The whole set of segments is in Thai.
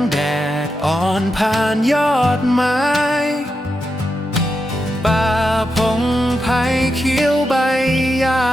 แสงแดดอ่อนผ่านยอดไม้ป่าพงไผ่เขียวใบหญ้า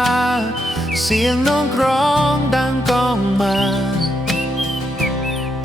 เสียงนกร้องดังก้องมา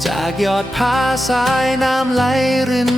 จากยอดผาสายน้ำไหลริน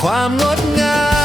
ความงดงาม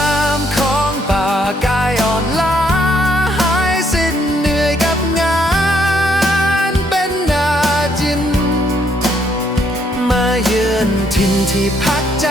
นถิ่นที่พักใจ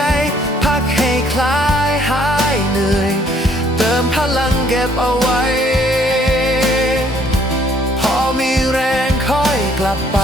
พักให้คลายหายเหนื่อย เติมพลังเก็บเอาไว้ พอมีแรงค่อยกลับไป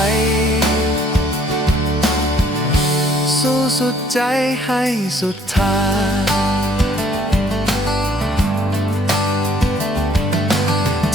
สู้สุดใจให้สุดทาง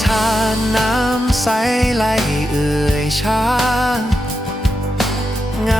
ทานน้ำใสไหลเอื่อยช้าเ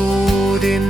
สู่ดิน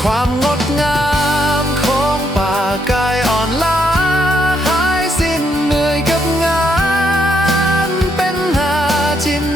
ความงดงามของป่ากายอ่อนล้าหายสิ้นเหนื่อยกับงานเป็นหาจิน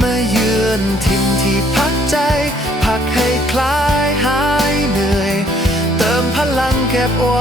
มาเยือนถิ่นที่พักใจ พักให้คลายหายเหนื่อย เติมพลังเก็บไว้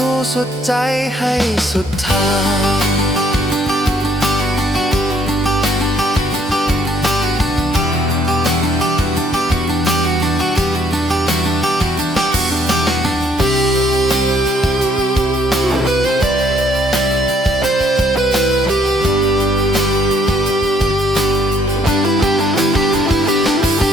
สู้สุดใจให้สุดทาง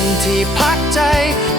นที่พักใจ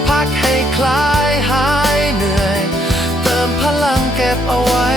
พักให้คลายหายเหนื่อย เติมพลังเก็บเอาไว้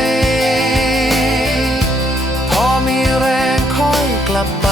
พอมีแรงค่อยกลับไป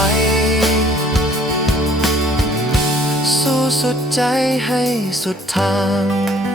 สู้สุดใจให้สุดทาง